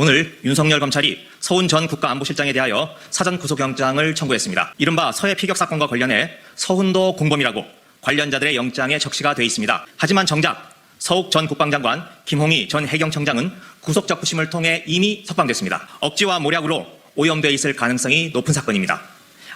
오늘 윤석열 검찰이 서훈 전 국가안보실장에 대하여 사전 구속영장을 청구했습니다. 이른바 서해 피격 사건과 관련해 서훈도 공범이라고 관련자들의 영장에 적시가 돼 있습니다. 하지만 정작 서욱 전 국방장관, 김홍희 전 해경청장은 구속적 부심을 통해 이미 석방됐습니다. 억지와 모략으로 오염돼 있을 가능성이 높은 사건입니다.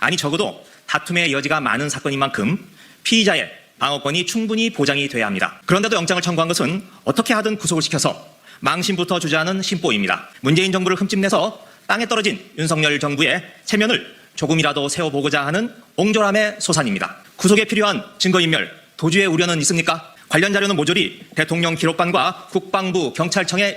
아니 적어도 다툼의 여지가 많은 사건인 만큼 피의자의 방어권이 충분히 보장이 돼야 합니다. 그런데도 영장을 청구한 것은 어떻게 하든 구속을 시켜서 망신부터 주자는 심보입니다. 문재인 정부를 흠집내서 땅에 떨어진 윤석열 정부의 체면을 조금이라도 세워보고자 하는 옹졸함의 소산입니다. 구속에 필요한 증거인멸, 도주의 우려는 있습니까? 관련 자료는 모조리 대통령 기록관과 국방부 경찰청에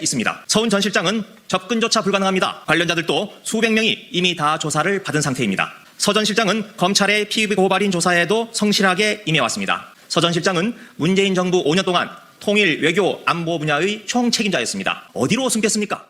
있습니다. 서훈 전 실장은 접근조차 불가능합니다. 관련자들도 수백 명이 이미 다 조사를 받은 상태입니다. 서 전 실장은 검찰의 피의 고발인 조사에도 성실하게 임해왔습니다. 서 전 실장은 문재인 정부 5년 동안 통일, 외교, 안보 분야의 총 책임자였습니다. 어디로 숨겠습니까?